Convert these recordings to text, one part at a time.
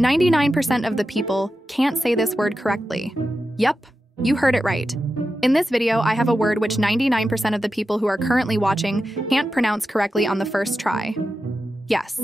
99% of the people can't say this word correctly. Yep, you heard it right. In this video, I have a word which 99% of the people who are currently watching can't pronounce correctly on the first try. Yes,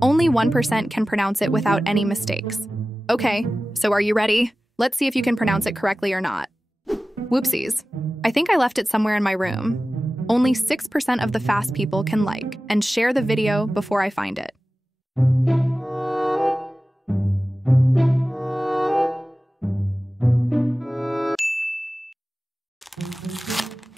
only 1% can pronounce it without any mistakes. Okay, so are you ready? Let's see if you can pronounce it correctly or not. Whoopsies. I think I left it somewhere in my room. Only 6% of the fast people can like and share the video before I find it.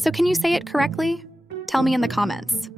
So, can you say it correctly? Tell me in the comments.